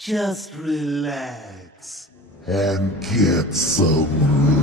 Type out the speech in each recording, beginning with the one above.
Just relax. and get some Brian!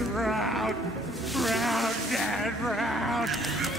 And round, round and round,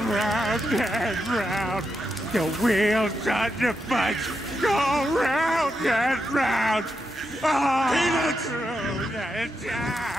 round and round. The wheels on the bus go round and round. Oh, through the town.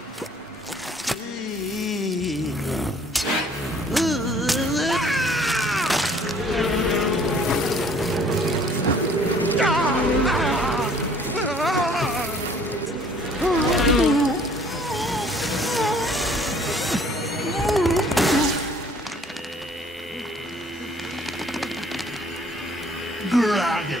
Groggily.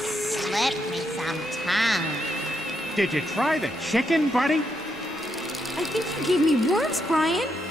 Slip me some tongue. Did you try the chicken, buddy? I think you gave me worms, Brian. Brian.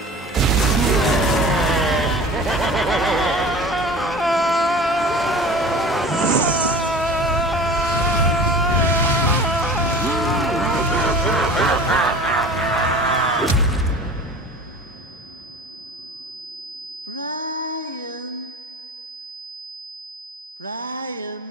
Brian.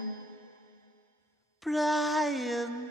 Brian.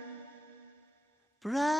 Brian.